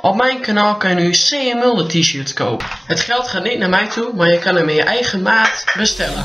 Op mijn kanaal kan je nu CM Mulder t-shirts kopen. Het geld gaat niet naar mij toe, maar je kan hem in je eigen maat bestellen.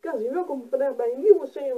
Cassie, welkom vandaag bij een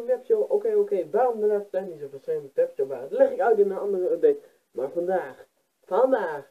webshow. Oké, oké, waarom de laatste tijd niet zoveel CM webshow waren? Dat leg ik uit in een andere update. Maar vandaag, vandaag,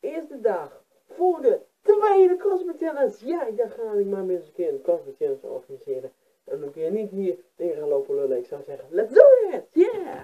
de dag voor de tweede Cosmic Challenge. Ja, ik ga ik maar eens een keer een Cosmic Challenge organiseren. En dan kun je niet hier dingen gaan lopen lullen. Ik zou zeggen, let's do it! Yeah!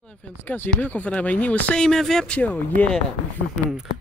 Hallo friends, Cassie, welkom vandaag bij een nieuwe CMF webshow. Yeah!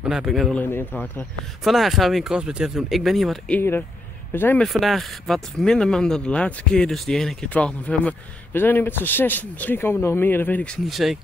maar daar heb ik net alleen de intro gedaan. Vandaag gaan we een crossbed challenge doen. Ik ben hier wat eerder. We zijn met vandaag wat minder man dan de laatste keer, dus die ene keer 12 november. We zijn nu met z'n zes, misschien komen er nog meer, dat weet ik niet zeker.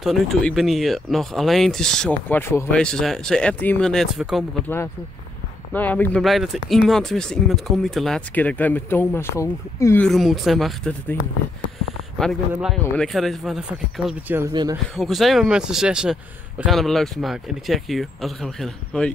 Tot nu toe, ik ben hier nog alleen, het is al kwart voor geweest. Ze, appte iemand net, we komen wat later. Nou ja, ik ben blij dat er iemand, tenminste iemand komt niet de laatste keer dat ik daar met Thomas gewoon uren moet staan wachten het ding. Maar ik ben er blij om en ik ga deze fucking Casper Challenge winnen. Ook al zijn we met z'n zessen, we gaan er wat leuks maken. En ik check je als we gaan beginnen. Hoi.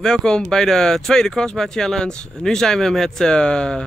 Welkom bij de tweede Crossbar Challenge. Nu zijn we met eh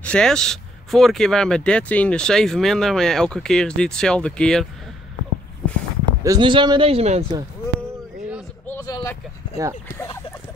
6. Vorige keer waren we met 13, dus 7 minder. Maar ja, elke keer is dit hetzelfde keer. Dus nu zijn we met deze mensen. Ja.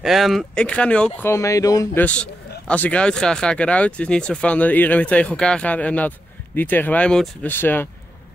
En ik ga nu ook gewoon meedoen. Dus als ik eruit ga, ga ik eruit. Het is niet zo van dat iedereen weer tegen elkaar gaat en dat die tegen mij moet. Dus eh,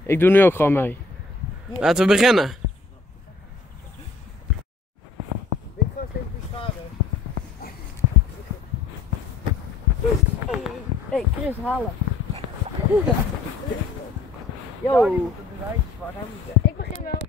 ik doe nu ook gewoon mee. Laten we beginnen. Hey, Chris, halen. Yo. Ik begin wel.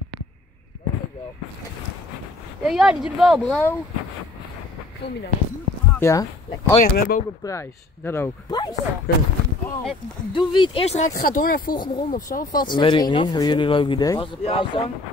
Ja, ja, die doet wel, bro. Kom je dan? Ja? Oh ja, we hebben ook een prijs. Dat ook. Eh, Doe wie het eerst raakt, gaat door naar de volgende ronde of zo. Valt weet ik niet. af. Hebben jullie een leuk idee? Zullen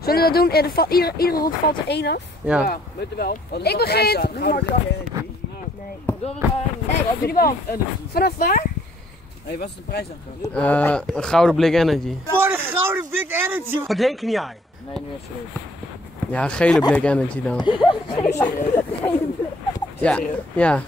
we dat doen? Ja, er valt, ieder, iedere ronde valt er één af. Ja. Ik begin. Nee. Hey, jullie wel. Vanaf waar? Hey, wat is de prijs dan? Eh, een gouden blik energy. Voor de gouden Big Energy! Wat denk je niet aan? Nee, nu even serieus. Ja, een gele blik energy dan. Nee. Ja. Ja.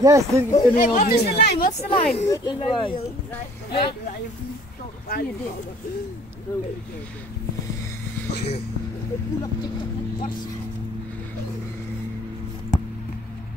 Yes, dit kunnen Hey, wat is de lijn? Wat is de lijn?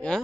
Ja?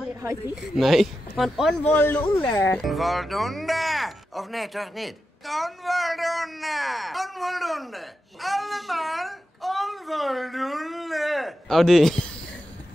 Nee. Van onvoldoende. Onvoldoende? Of nee, toch niet? Onvoldoende! Onvoldoende! Allemaal onvoldoende! Oh, die.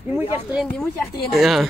Die moet je achterin, die moet je achterin. Ja.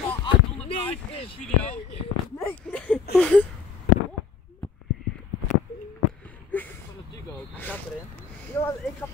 Ik ga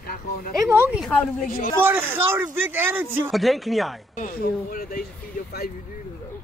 gewoon dat Ik wil ook die gouden blik. Voor de gouden Big Energy! Wat denk je niet aan? Voordat deze video 5 uur duurde zo.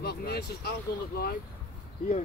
Wacht, minstens 800 likes.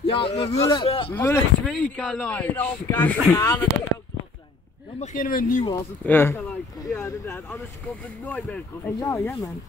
Ja, we willen, we willen 2k live. 1,5 kaart te halen, dan zou ik trots zijn. Dan beginnen we nieuw als het 2k Ja. live komt. Ja, inderdaad, anders komt het nooit meer. Ja, jij man.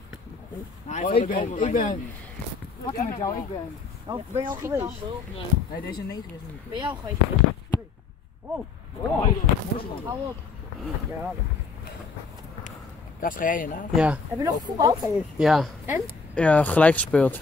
Oh, ik ben, ik ben. Wat met jou, ik ben. Ben je al geweest? Nee, deze 9 is niet. Ben jou geweest? Hou op. Kast, ga jij hierna? Ja. Heb je nog gevoetbald? Ja. En? Ja, gelijk gespeeld, 2-2.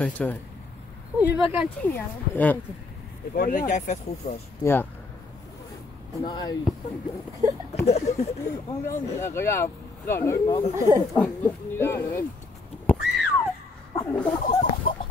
Oeh, je bent aan 10 jaar. Ja. Ik hoorde dat jij vet goed was. Ja. Nee. Waarom wel niet? Ja, nou leuk man. Niet aardig.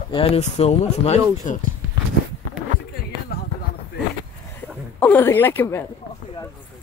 Ja, nu filmen voor mij. Ja. Ze kregen Jelle altijd aan het vee. Omdat ik lekker ben.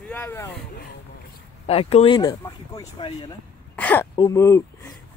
Jij wel. Eh, kom in. Mag je kontjes spreiden Jelle? Omo.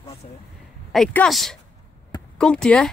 Wat zeg je? Hey Kas. Komt ie hè?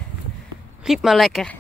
Riep maar lekker.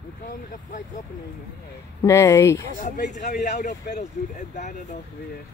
We gaan nog even vrij trappen nemen. Nee. Ja, beter gaan we je oude op pedals doen en daarna dan weer.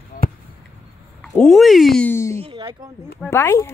Oei. Bij?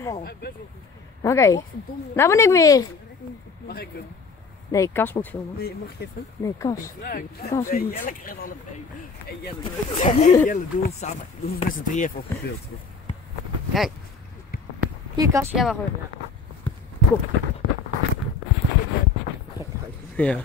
Oké. Nou ben ik weer. Mag ik hem? Nee, Kas moet filmen. Nee, mag ik even? Nee, Kas. Nee, Kas nee moet. Jelle krijgt alle Jelle, doe Jelle, doe ons samen. Doe ons met z'n drieën even op het beeld. Hier Kas, jij mag weer. Ja.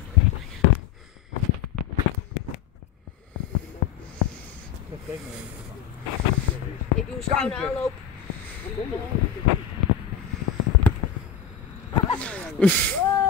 Ik doe een schouder aanloop.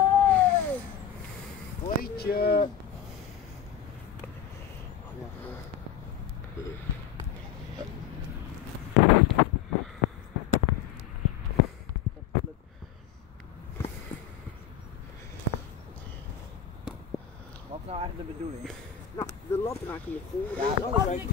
Hooitje. Wat is nou eigenlijk de bedoeling? Nou, de lat raken je vol. Ja, alles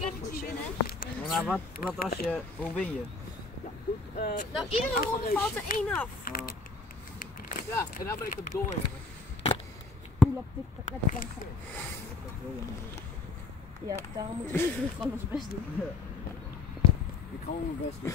Maar wat, wat als je, hoe win je? Nou, iedere ronde valt er één af. Ja, en dan ben ik er door, jongen. Ja, daarom moet ik gewoon ons best doen. Ik ga mijn best doen.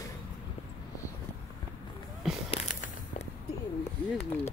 Wie is nu?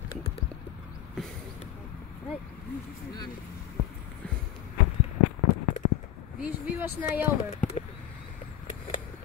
Wie, is, wie was nou jammer?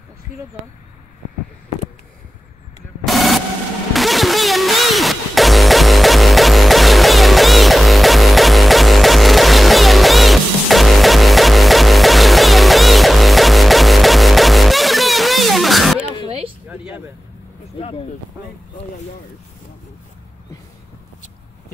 Wat viel op dan?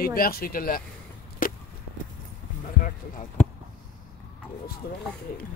Niet wegschieten, le. Maar raakt het. Dat is er wel lekker in.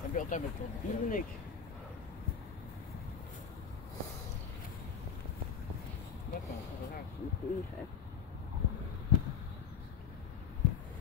Heb je altijd met Hier ben ik.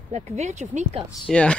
Lekker weertje of niet, Kas? Ja.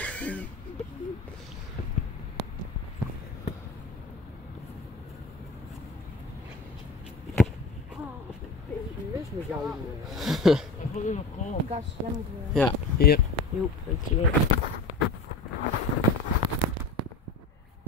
Kas, jij moet weer. Ja, hier. Joep, dankjewel.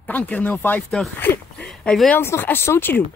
Kanker 050. Hey, wil je anders nog een SO'tje doen?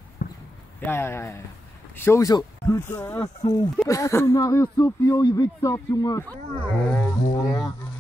Ja, ja, ja, ja. ja. Sowieso. Doet Esso. Esso naar heel Sofio, je weet dat, jongen.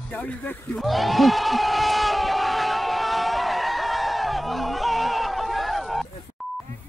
Jou je weg, joh.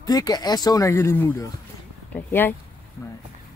Dikke Esso naar jullie moeder. Oké, jij?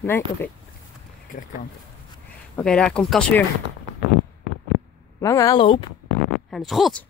Nee. Oké. Ik krijg kanker. Oké, daar komt Kas weer. Lange aanloop. En het schot.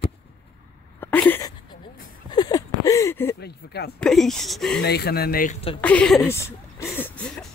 Sprintje verkaasd. Peace. 99.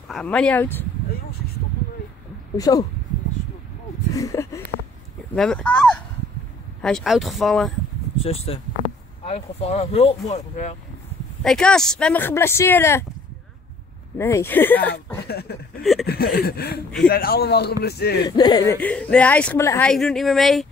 Ah, maakt niet uit. Hé jongens, ik stop ermee. Hoezo? We hebben... Hij is uitgevallen. Zuster. Uitgevallen, hulp gezegd. Hé hey Kas, we hebben een geblesseerde. Nee. Ja. We zijn allemaal geblesseerd. nee, nee. Nee, hij is geble- Hij doet niet meer mee.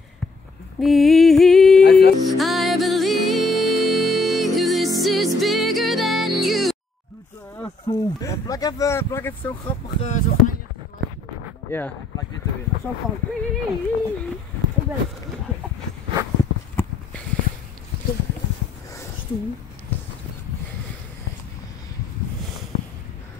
I believe this is bigger than you. Plak even, plak even zo'n grappig, zo'n geinig. Ja. Plak dit er weer. Zo van. Ik ben het.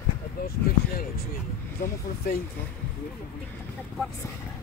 Het was een stuk sneller, ik zweer je. Dat is allemaal voor de feent, hoor.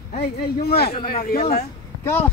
Hé, hey, hey, jongen. Naar Marielle. Kas, Kas.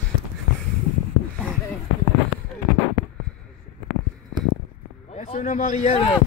Esso naar Marielle.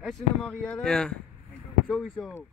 Esso naar Marielle. Ja. Sowieso.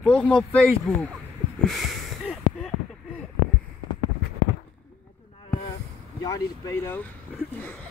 Volg me op Facebook. Jardi de pedo.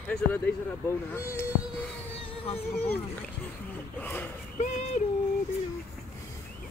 En zo dat deze Rabona.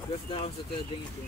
Dus daarom is het uh, dingetje.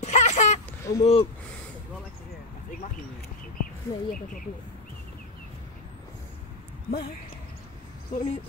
Homo. Nee, je hebt het nog niet. Maar, voor nu.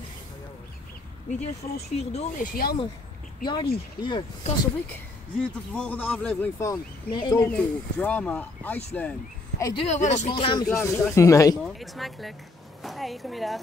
Wie dit van ons vieren door is, jammer. Jardi, Hier, Kas of ik? zie je de volgende aflevering van Nee, Total nee. Drama Iceland. Hey, doe wel eens reclame. Nee. Eet smakelijk. Hey, goedemiddag.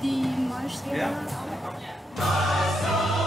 Die marstream. Oh,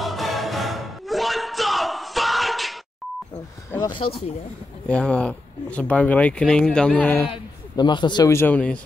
dat mag geld verdienen, hè? Ja, maar als een bankrekening, dan, eh, dan mag dat sowieso niet.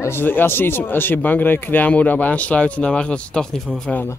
Als, als, je iets, als je bankrekening daar moet op aansluiten, dan mag dat toch niet van mijn vader.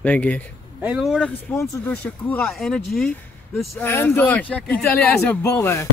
Denk ik. Hey, we worden gesponsord door Shakura Energy. Dus, eh, En door en Italiaanse bollen.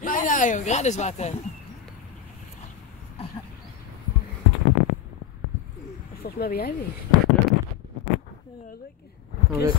Bijna joh, gratis water. Volgens mij ben jij weer. Hier.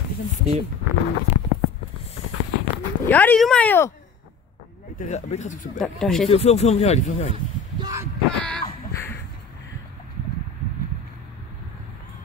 Jardi, doe maar, joh! koop. gaat zoeken. Daar, daar zit Film, film, film, Jardi, film, Jardi.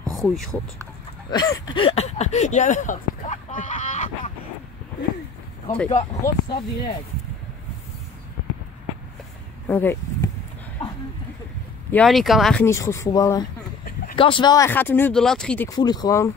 Goeie schot. Ja, dat. Gewoon godstraf direct. Oké. Jardi kan eigenlijk niet zo goed voetballen. Kas wel, hij gaat er nu op de lat schieten, ik voel het gewoon.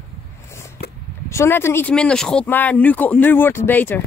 Zo net een iets minder schot, maar nu, nu wordt het beter.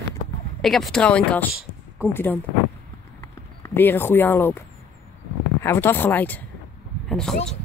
Ik heb vertrouwen in Kas. Komt hij dan? Weer een goede aanloop. Hij wordt afgeleid. En het schot.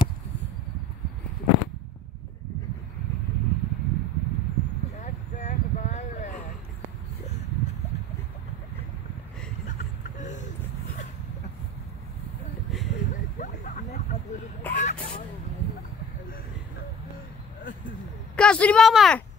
Kas, doe die bal maar!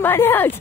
Maakt niet uit.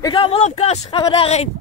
Ik ga wel op, Kas. Gaan we daarheen.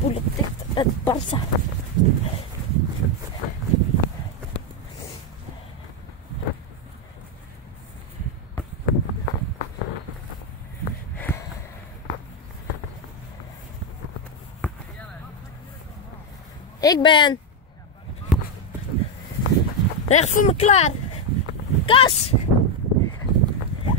Politiek het Barça. Ik ben. Recht voor me klaar. Kas!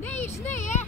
Nee, is nee, hè?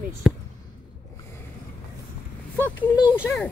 Mis. Fucking loser!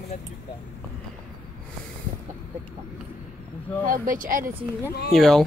Ga een beetje editen hier, hè? Jawel.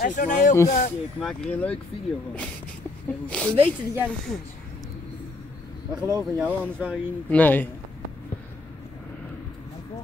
En zo'n heel Ik maak er een leuke video van. We weten dat jij dat doet. We geloven in jou, anders waren we hier niet. Nee.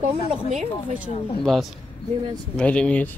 Komen er nog meer? Of weet je niet? Wat? Meer mensen? Weet ik niet.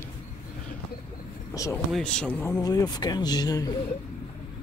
Zo, het zou allemaal weer op vakantie zijn.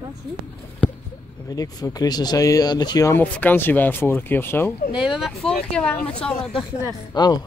Dat weet ik veel. Chris zei eh, dat jullie allemaal op vakantie waren vorige keer of zo. Nee, we, vorige keer waren we met z'n allen een dagje weg. Oh.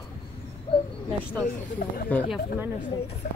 Naar de stad, volgens mij. Ja. Ja, volgens mij naar de stad.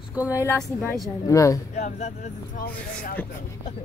Dus konden we helaas niet bij zijn. Nee. Ja, we zaten met z'n tweeën in de auto.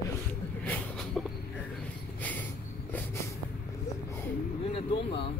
Doe net dom dan.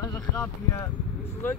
Dat is een grapje. Leuk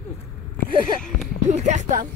Doe het echt dan.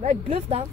Bij bluff dan.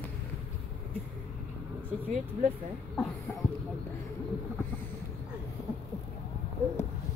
Zit je weer te bluffen, hè?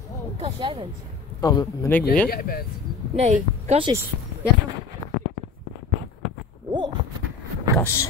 Oh, Kas, jij bent. Oh, ben ik weer? Jij bent. Nee, Kas is. Ja. Oh. Kas.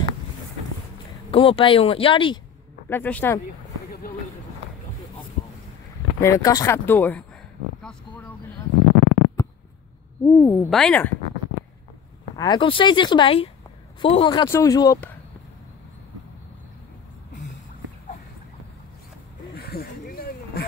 Kom op, hè, jongen. Jardi, blijf daar staan. Nee, de Kas gaat door. Oeh, bijna. Hij komt steeds dichterbij. Volgende gaat sowieso op.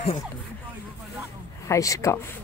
Hij is kaf.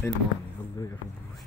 Helemaal niet. Wat doe je bullshit?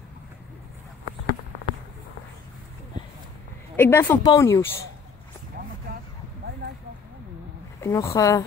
Ik ben van Ponius. Je nog... eh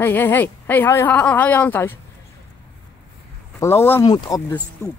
Hey, hey, hey. Hey, hou je, hou, hou je hand thuis. Blauwe moet op de stoep.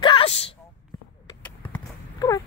Kas! Kom maar.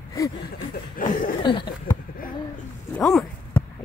Jammer.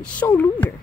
Is zo'n loser.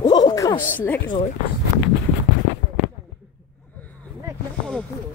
Oh, Kas. Lekker hoor. Lekker, op hoor.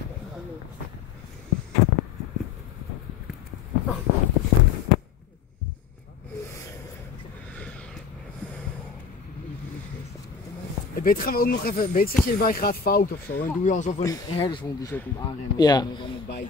Beter gaan we ook nog even, beter als je erbij gaat fout of zo. Dan doe je alsof een herdershond die zo komt aanrennen. Ja. En dan bijt.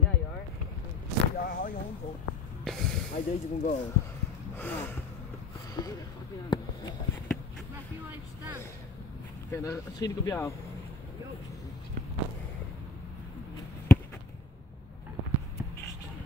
Ja, ja. Ja, hou je hond op. Hij deed het hem wel. Oké, dan schiet ik op jou.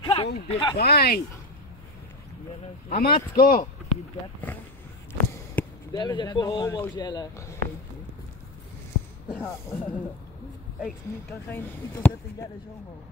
Zo dichtbij. Amatko. We hebben ze voor homo's, Jelle. Ik kan geen titel zetten, Jelle is homo.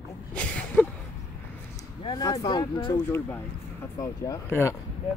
Gaat fout, moet sowieso erbij. Gaat fout, ja? Ja.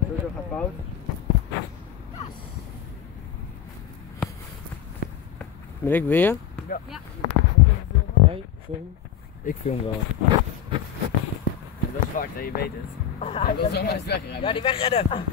Sowieso gaat fout. Ben ik weer? Ja. Jij, film. Ik film wel. Dat is zwart, hè, je weet het. Hij wil zomaar eens wegrennen. Ja, die wegrennen!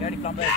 ja, die kan weg.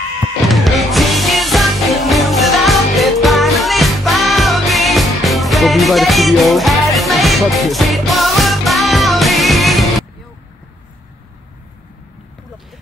Tot nu bij de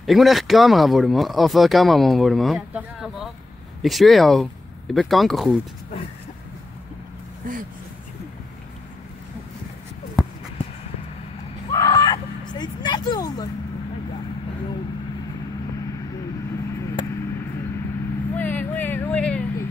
Ik moet echt camera worden man. Of eh, cameraman worden man. Ja, dacht ik ook. Ik zweer jou. Ik ben kankergoed. Steeds net eronder.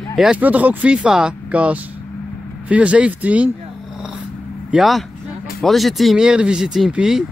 Hey, jij speelt toch ook FIFA, Kas? FIFA 17? Ja. Ja? Wat is je team? Eredivisie team P? Nee, eh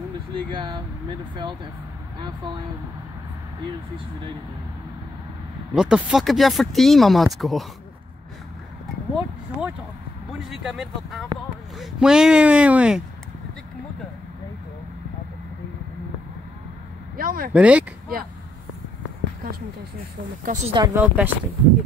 Bundesliga, middenveld, aanval en Eredivisie verdediging. Wat de fuck heb jij voor team, Amatko? Hoort, hoort toch? Bundesliga middenveld aanval en Wee, wee, wee, wee. dikke moeten. Nee toch? Jammer. Ben ik? Kas moet even filmen. Kas is daar wel het beste in.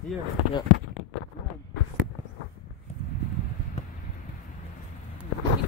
Hier. Ja.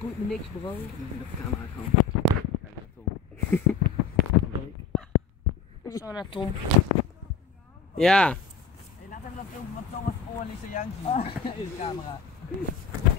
Doet me niks, bro. Zo naar Tom. Ja. Hey, laat even dat filmpje van Thomas Poor en Lisa Young zien. In de camera.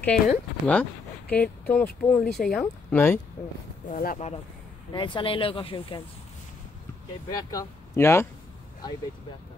Ken je hun? Wat? Ken je Thomas Pol en Lisa Young? Nee? Ja, laat maar dan. Nee, het is alleen leuk als je hem kent. Oké, Berkan. Ja? Ah, je beter Berkan.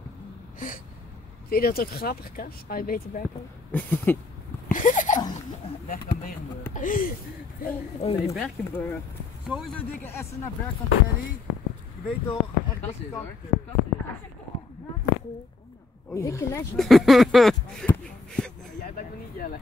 Vind je dat ook grappig, Kas? Je beter Berkan? Berkan Berenburg. Nee, Berkenburg. Sowieso dikke Essen naar Ferry. Je weet toch, echt Dat dikke kanker. Dat is. Dikke lesje. Jij bent me niet Jelle.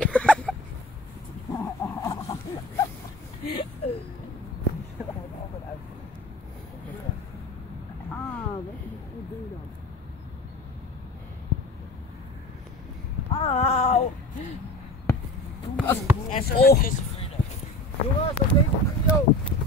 Ah, wat doe je dan? Auw! En zo Jongens, als deze video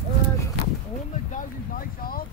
eh 100.000 likes haalt,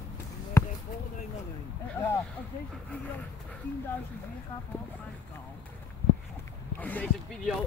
volgende week nog een. ja. Als deze video 10.000 weergaat, dan ga ik al. Als deze video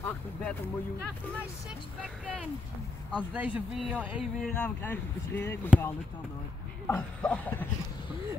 38 miljoen. Ga voor mij sixpacken. Als deze video 1 weergaat, dan krijg ik beschreven ik me al. Dat kan nooit.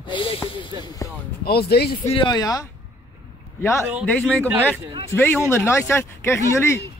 Nee, dit is echt niet. Als deze video, ja. Ja, deze meen ik oprecht. 200 likes krijgen jullie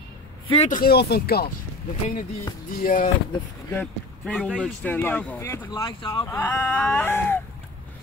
40 euro van Kas. Degene die, die eh, de, de 200ste like had. 40 likes haalt, dan gaan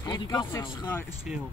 we... die kast zich schreeuwt.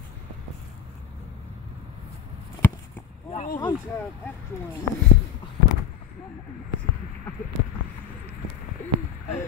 Houd scherp, echt jongen.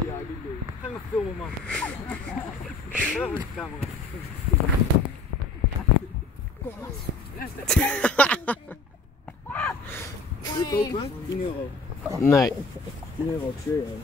Ja, die doe ik. Ga maar filmen man. Ga de camera. Wil je kopen? 10 euro. Nee. 10 euro, ik zweer je.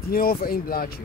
10 euro voor één blaadje.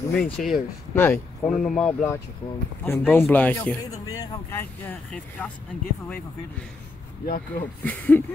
Ik meen serieus. Nee. Gewoon een normaal blaadje gewoon. Een boomblaadje. 40 weer gaan, krijg ik, eh, geeft Kras een giveaway van 40 weer. Ja, klopt.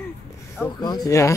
Toch kans? Ja.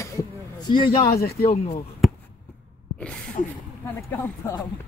Zie je ja, zegt hij ook nog. Aan de kant dan.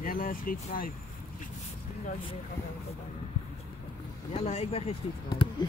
Jelle, schiet vrij. Jelle, ik ben geen schietvrij.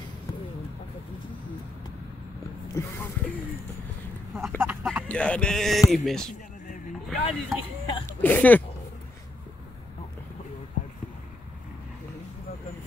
Ja, nee, mis. Ja, die is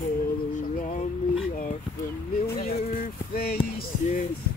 All around me are familiar faces.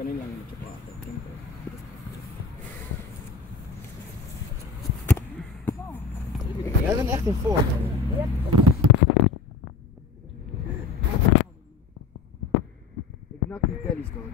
Ik kan niet langer met je praten. tempo. Jij bent echt in vorm. Ik nak die telly straks.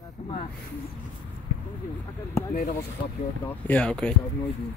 Ja, kom maar. Nee, dat was een grapje hoor, dag. Ja, oké. Dat zou ik nooit doen.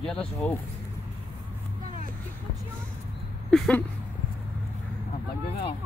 Jelle's hoofd. Ah, dankjewel.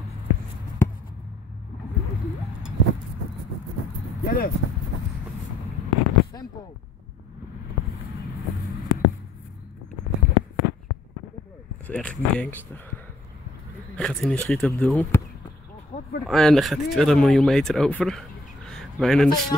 Jelle! Tempo! Dat is echt gangster. Gaat hij niet schieten op doel? En dan gaat hij 20 miljoen meter over. Bijna in de sl-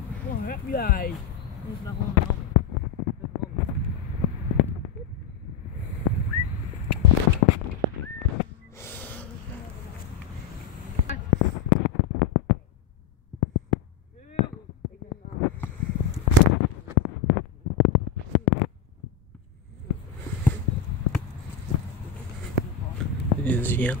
Jelle.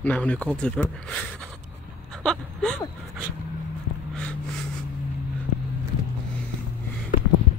Nou, nu komt het hoor.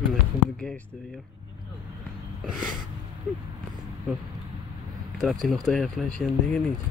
En dan komt de gangster weer. Oh. Trapt hij nog tegen flesje en dingen niet.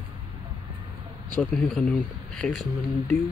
Zal ik nu gaan doen? Geef ze me een duw.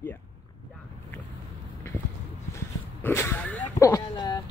Ja. Jelle.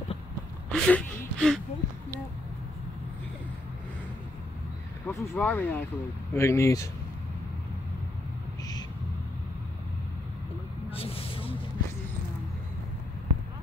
Wat hoe zwaar ben je eigenlijk? Weet ik niet.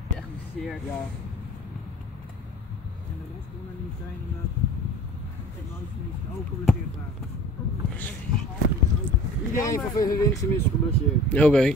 Echt geseerd. Ja. En de rest kon er niet zijn omdat ik langs niet ook geblesseerd waren. Iedereen van VV Winsum is geblesseerd. Oké.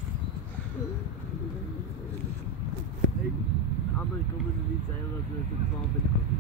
Anderen konden er niet zijn omdat we tot 12 binnenkomen.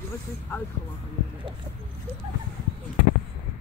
Je wordt steeds uitgelachen. Jelle.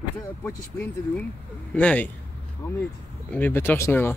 Moet je een potje sprinten doen? Nee, Waarom niet? je bent toch sneller.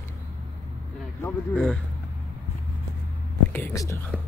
Ja, dat bedoel Ja. ik. Gangster. En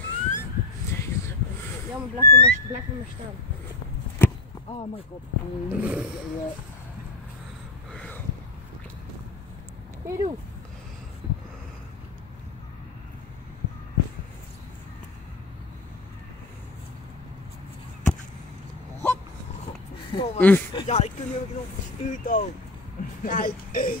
Kijk, één.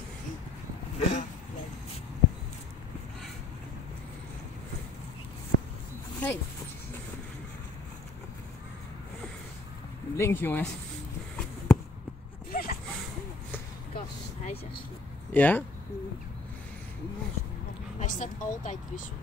Hey. Links, jongens. Kas, hij is echt slim. Ja? Hij staat altijd wissel.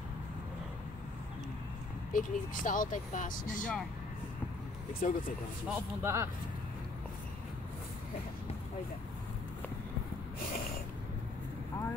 Ik niet, ik sta altijd basis. Ja, Ik sta ook altijd basis. Al vandaag. Hoi,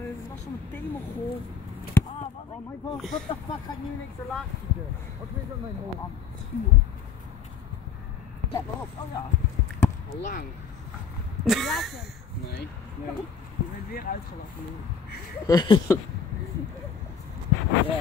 het was zo'n themagol. Ah, wat Oh my god, what the fuck ga ik nu niks te laag zitten? Wat is dat mijn hoofd? Let maar op. Oh ja. Al lang. Nee. Nee. Je bent weer uitgelachen nu. Ja.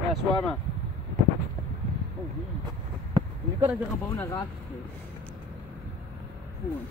Ja, zwaar maar. Oh. Nu kan ik de Rabona raken. Voel hem.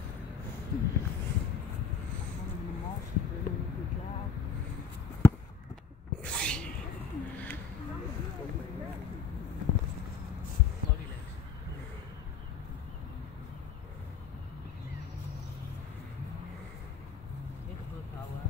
Ingedrukt houden, hè.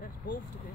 Rechtsboven toch in.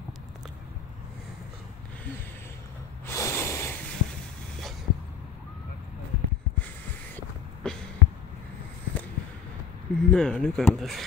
Nou, nu kan het.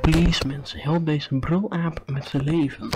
Please mensen, help deze brulaap met zijn leven.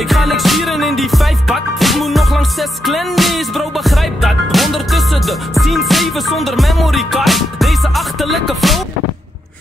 Ik ga niks vieren in die vijfpak. Ik moet nog langs zes clannies, bro, begrijp dat. Ondertussen de scene 7 zonder memory card. Deze achterlijke flow.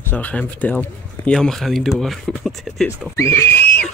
Zou ik hem vertellen? Jammer, ga niet door, want dit is toch niks.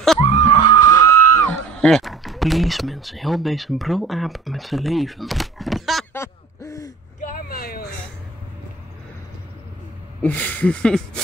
Please mensen, help deze brulaap met zijn leven. Karma, jongen.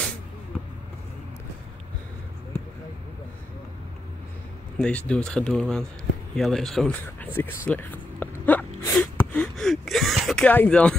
Deze doet gaat door, want Jelle is gewoon hartstikke slecht. Kijk dan.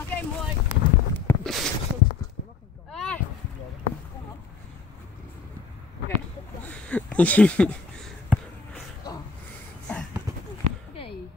Oké, mooi. Ah. Oké,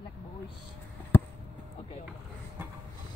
lekker boys. Oké.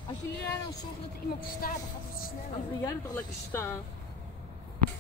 Als jullie daar nou zorgen dat er iemand staat, dan gaat het sneller. Dan wil jij er toch lekker staan.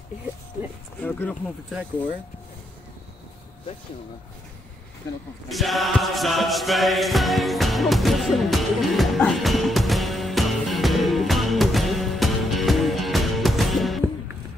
Ja, we kunnen hoor. Jongen. Ik ben ook vertrekken.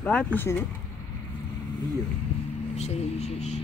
Waar heb je zin in? Jezus.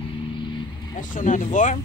En zo naar de worm.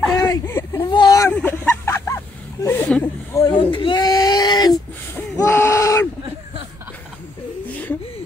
Nee, de worm! Oh, Chris! Worm!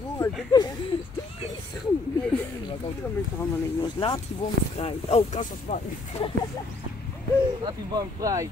Boy, dit is echt goed. Met de handen niet, jongens. Laat die worm vrij. Oh, warm. Laat die worm vrij.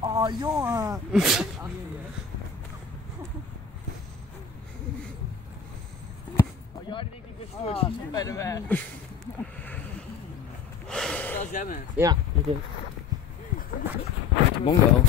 Oh, jongen. Oh, denkt ik ben stoer. bij de weg. Dat is hè? Ja, oké wel.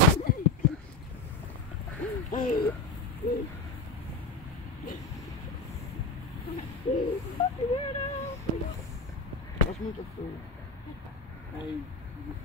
Dat moet.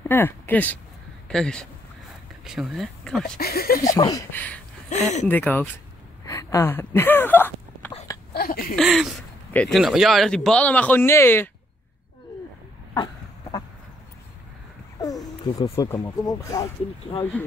Ja, Chris. Kijk eens. Kijk eens, jongen, hè? Kom eens. Kijk eens, jongen. Eh, een dikke hoofd. Ah. Oké, toen dan. Ja, leg die ballen maar gewoon neer. Doe ik een vlek hem op. Kom op, ga in het kruisje.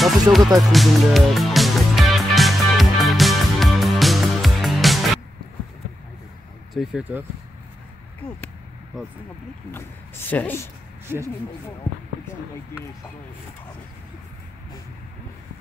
Dat is ook altijd goed in de... ...42. Wat? Zes.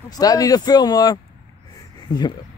Staat niet op film hoor. Jawel.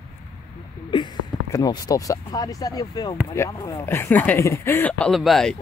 Ik kan hem op stop staan. Ah, die staat niet op film, maar die Ja. andere wel. Nee, allebei.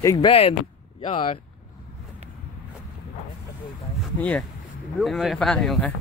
Ik ben. Ja. Hier. Neem maar even aan, jongen.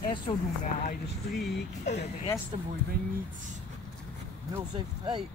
En zo doen we hij de streak. De rest boy ben niet. 072.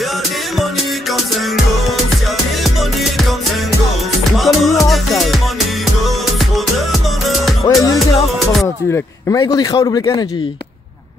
Ja, die money comes and goes. Ja, die money comes and goes. Je kan hem nu afkijken. Money goes for the money. Oh ja, jullie zijn afgevallen natuurlijk. Ja, maar ik wil die gouden blik energy.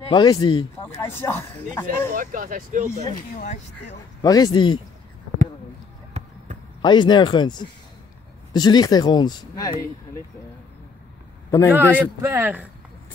Waar is die? Hij is zelf. Niet zeggen hoor, Kas, hij je, hij is stil. Waar is die? Hij is nergens. Dus je liegt tegen ons. Nee, hij ligt er. Dan neem ik Ja, deze... je pech.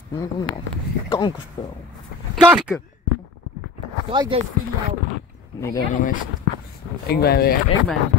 Ja, kom maar. Kankerspel. Kanker! Strijk deze video. Nee, dat jongens. Ik ben weer. Ik ben.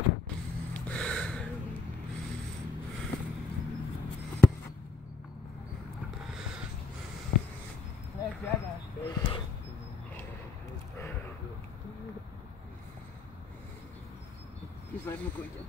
Die blijft mijn kontje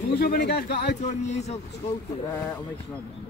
Hoezo ben ik eigenlijk al uit ik niet eens had geschoten? Eh, omdat je slap bent.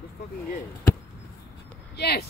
Dat is fucking gay. Yes!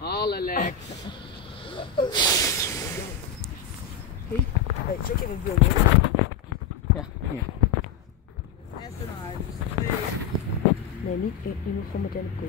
Alle Lex. Hey, check in het beeld. Ja, hier. Twee. Nee, niet. Je je moet gewoon meteen op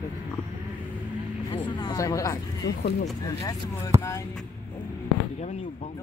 koffie. Wat zijn we raak? Doe gewoon wordt mij niet. Ik heb een nieuwe band.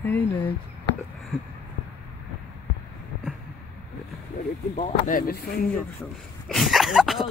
Heel leuk. Nee, dit ik niet zo.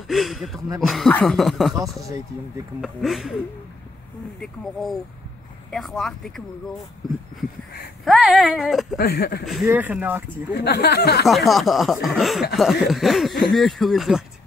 Ik heb toch net met in het gras gezeten, jong dikke mogol. Dikke mogol. Echt waar, dikke mogol. Hey! Weer genakt hier. Weer zo gezakt.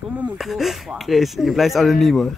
Domme moet je echt waar. Chris, je blijft anoniem hoor.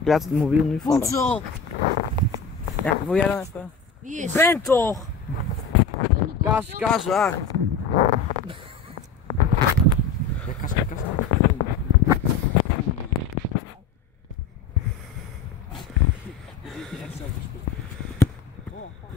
Ik laat het mobiel nu vallen. Voedsel. Ja, wil jij dan even? Wie is? Ben toch? Kaas, kaas, waar?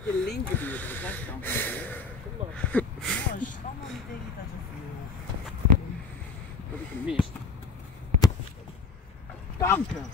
Je linkerduur, dat blijft dan. Ja, stam dan niet tegen dat zoveel. Dat ik gemist. Kanker!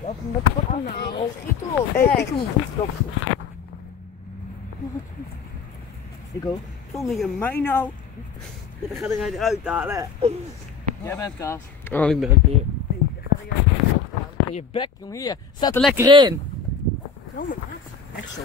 Wat wat wat nou? Schiet erop. Hé, Hey, ik moet voetstap. Ik ook. Zonder je mij nou. Ja, dan ga ik eruit halen. Jij bent Kaas. Oh, ik ben hier. Ga je bek, jongen, hier. Staat er lekker in. Echt zo.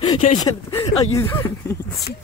Jeetje, oh, je doet het niet.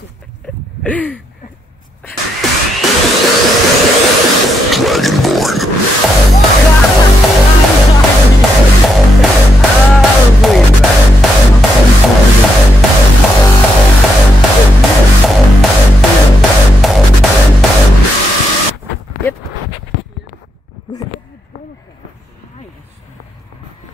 Yep.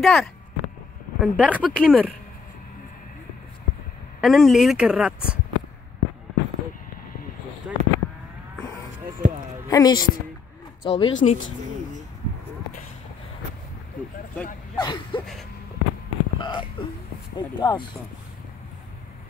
Kijk daar. Een bergbeklimmer. En een lelijke rat. Hij mist. Het zal weer eens niet. Hey, Kas.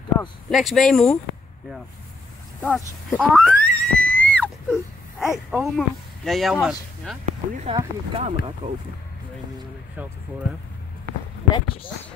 Kas. Lex Weemoe. Ja. Kas. Ah. Hey, oma. Ja, jammer. Ja? Wil je graag een camera kopen? Ik weet niet wat ik geld ervoor heb. Netjes.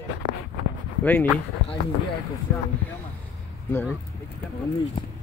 Weet niet. Ga je niet werken of zo? Nee. Ik heb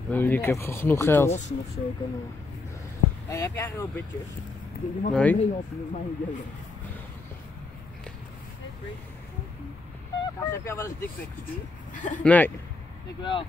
Waarom niet? Ik heb gewoon genoeg geld. lossen of zo kan wel. Hey, heb jij? Je mag Nee. Kas, heb jij wel eens dikpik gestuurd? Nee. Ik wel.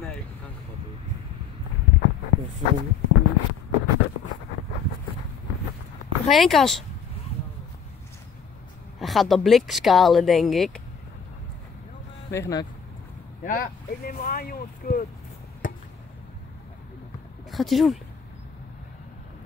nee, ik kan kapot doen. Ga je heen, Kas? Hij gaat dat blik scalen, denk ik. Wegnakt. Ja, ik neem hem aan, jongen. Kut. Wat gaat hij doen?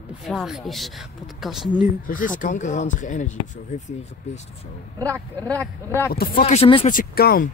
De vraag is wat Kas nu Dit is gaat doen. kankerranzige energy of zo. Heeft hij in gepist of zo? Rak, rak, rak. Wat de fuck is er mis met zijn kam?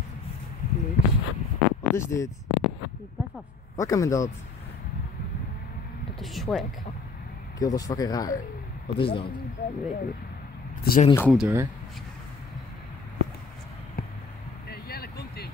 Wat is dit? Blijf af. Wakker met dat. Dat is swag. Kill, dat is fucking raar. Wat is dat? Weet niet. Het is echt niet goed hoor. Jelle, komt ie.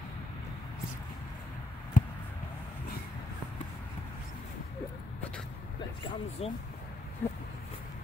Kijk aan de zon.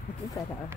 Wat doet hij daar?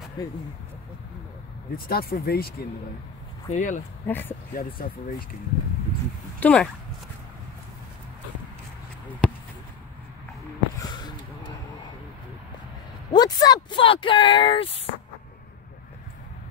Dit staat voor weeskinderen. Ja, Jelle. Echt? Ja, dit staat voor weeskinderen. Doe maar.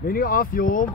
Je nu af, joh?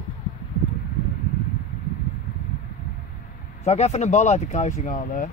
Zal ik even een bal uit de kruising halen?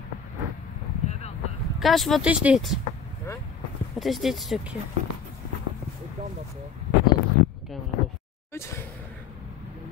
Kas, wat is dit? Wat is dit stukje? Camera af.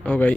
Oké.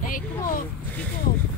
Hey, kom op. Kom op.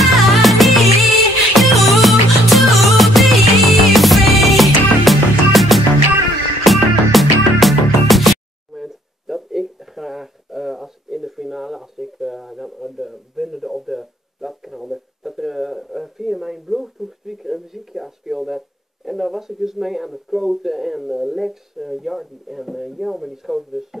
En daar was ik dus mee aan het kloten en eh, Lex, eh Jardi en eh Jelmer die schoten dus eh,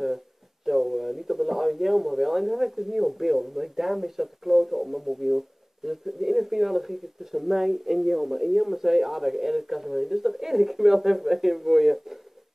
zo eh, niet op de la- Jelmer wel. En daar werd ik dus niet op beeld, omdat ik daarmee zat te kloten op mijn mobiel. Dus in de finale ging het tussen mij en Jelmer. En Jelmer zei, ah, dat edit kan zo niet. Dus dat edit ik wel even in voor je.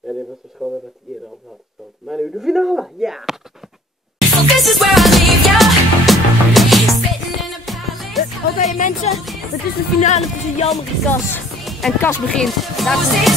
Ja, dit was de schone dat hij eerder op had geschoten. Maar nu de finale, ja! Oké mensen, het is de finale tussen Jelmer en Kas. En Kas begint. Oh, er.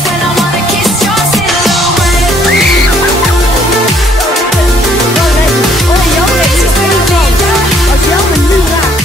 Als Jelmer nu raakt.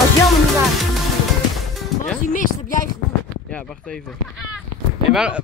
Als Jelmer nu raakt. Maar als hij mist, heb jij gewonnen. Ja, wacht even. Hey, waar...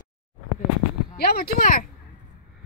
Jelmer, doe maar.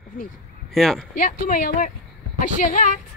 Of niet? Ja. Ja, doe maar Jelmer. Als je raakt,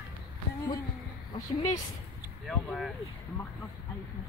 moet... Als je mist. Jelmer. Mag Kas eigen.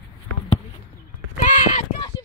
Ja, gewonnen.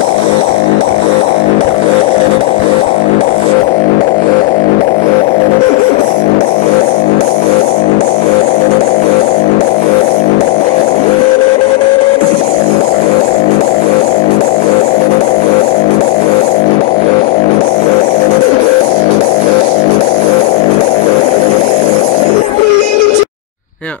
Ja.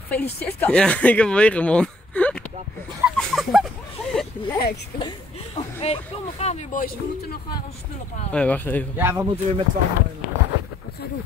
Gefeliciteerd. Ja, ik heb weer gewonnen. Lex. Hey, kom, we gaan weer boys. We moeten nog uh, onze spullen ophalen. Oh, wacht even. Ja, wat moeten we met 12 Wat ga je doen?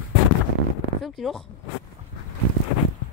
Filmt hij nog?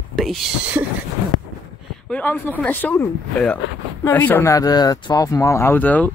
Beest. Wil je anders nog een SO doen? Ja. Nou, en wie zo dan? naar de 12 man auto.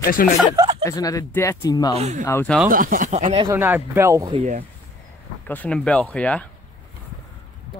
En zo naar de, en zo naar de 13 man auto. En en zo naar België. Ik was in België, ja.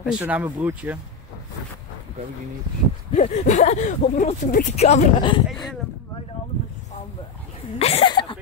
En zo naar mijn broertje. Ik weet die niet. Op rotsen camera.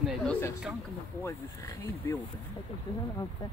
Nee, dat is echt kanker mijn boy, dus geen beeld. Hè.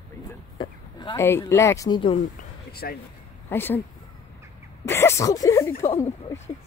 Hé, hey, Lex, niet doen. Ik zei niet. Hij is een... Schop je naar die tandenbosjes.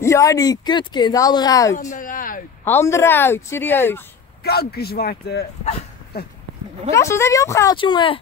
Jardi, kutkind, haal eruit. eruit. Haal hem eruit, serieus. Kankerzwarte. Kas, wat heb je opgehaald, jongen?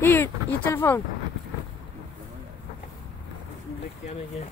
Hier, je telefoon.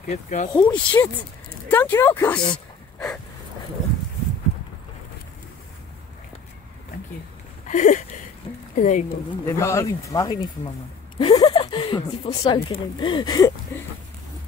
KitKat. Holy shit. Dankjewel, Kas. Dank je. Nee, Dit mag, ik niet, mag ik niet van mama. er zit veel suiker in.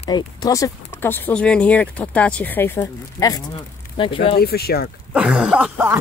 hey, Tras heeft, Kas heeft ons weer een heerlijke tractatie gegeven. Echt. Ik ben Dankjewel. liever Shark. Ah,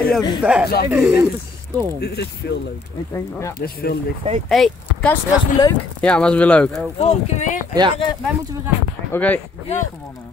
je bent. Tom. Dit is veel leuker. Ja. Dit is veel leuker. Hey, hey Kas, was weer leuk. Ja, was weer leuk. Volgende keer weer. En Ja. weer, eh, wij moeten weer gaan. Oké. Ja.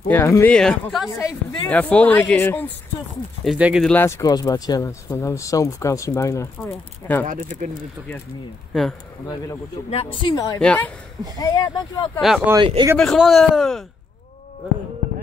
Ja, meer. Kas heeft weer Ja, vol, volgende hij is keer. ons te goed. Is denk ik de laatste crossbar challenge. Want dan is zomervakantie bijna. Oh ja. Ja. Ja, dus we kunnen er toch juist meer. Ja. Want wij willen ook wat Nou, zien we al even. Ja. Hey, ja, dankjewel Kas. Ja, mooi. Ik heb weer gewonnen!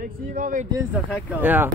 Ik zie je wel weer dinsdag, hè, Kas? Ja.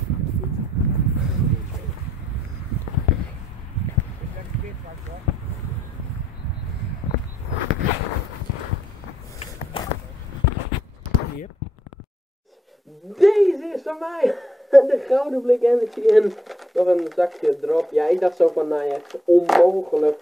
Deze is van mij. De gouden blik energy en nog een zakje drop. Ja, ik dacht zo van, nou ja, onmogelijk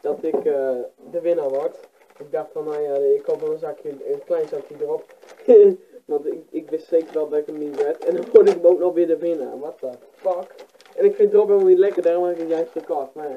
dat ik eh, de winnaar word. Ik dacht van, nou ja, ik koop wel een zakje, een klein zakje drop. Want ik, ik wist zeker wel dat ik hem niet werd. En dan word ik ook nog weer de winnaar. What the fuck? En ik vind drop helemaal niet lekker, daarom heb ik het juist gekocht. Maar eh,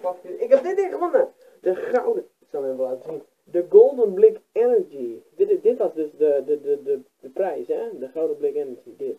fuck ik heb dit ding gewonnen. De gouden, zal hem even laten zien. De Golden Blik Energy. Dit, is- dit was dus de, de, de, de, de prijs, hè? De Gouden Blik Energy, dit.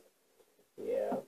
Ja.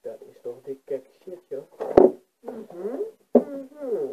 Dat is toch dik kek shit, joh. Mhm. Mhm.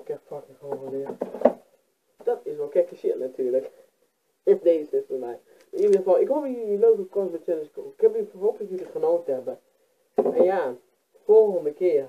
Ik heb fucking gewoon geleerd. Dat is wel kekke shit natuurlijk. Deze is voor mij. In ieder geval, ik hoop dat jullie leuke Challenge komen. Ik heb dat jullie genoten hebben. En ja, volgende keer.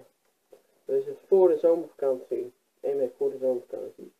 Voor de zomervakantie. Eén week voor de zomervakantie.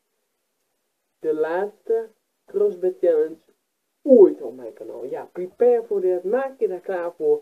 De laatste CrossFit Challenge ooit op mijn kanaal. Ja, prepare voor dit. Maak je daar klaar voor.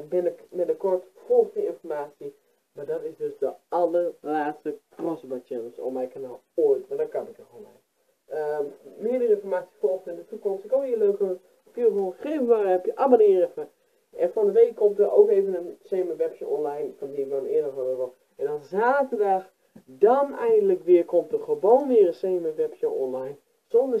Binnen, binnenkort volgt die informatie. Maar dat is dus de allerlaatste CrossFit Challenge op mijn kanaal ooit. Maar dan kan ik er gewoon bij. Ehm meer informatie volgt in de toekomst. Ik hoop je leuke video gewoon geven waar heb je. Abonneer even. En van de week komt er ook even een semi webje online. Van die wel eerder heb. En dan zaterdag. Dan eindelijk weer komt er gewoon weer een semi webje online. Zonder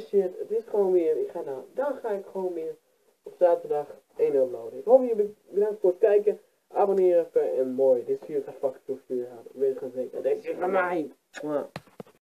shit. Het is gewoon weer. Ik ga nou, dan ga ik gewoon weer op zaterdag 1 uploaden. Ik hoop jullie bedankt voor het kijken. Abonneer even en mooi. Dit is hier fucking toesturen. Ik weet gewoon zeker. Dit is van mij.